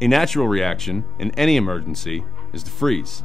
A natural reaction in any emergency is to freeze.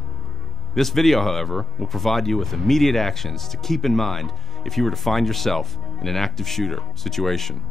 This video, however, will provide you with immediate actions to keep in mind if you were to find yourself in an active shooter situation.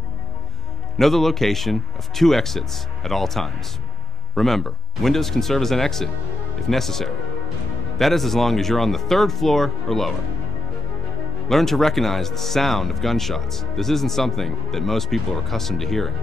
Know the location of two exits at all times. Remember, windows can serve as an exit if necessary. That is as long as you're on the third floor or lower. Learn to recognize the sound of gunshots. This isn't something that most people are accustomed to hearing.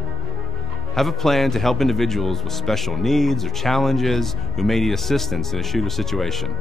Have a plan to help individuals with special needs or challenges who may need assistance in a shooter situation.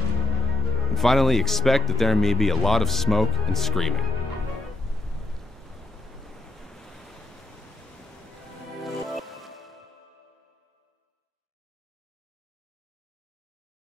And finally, expect that there may be a lot of smoke and screaming.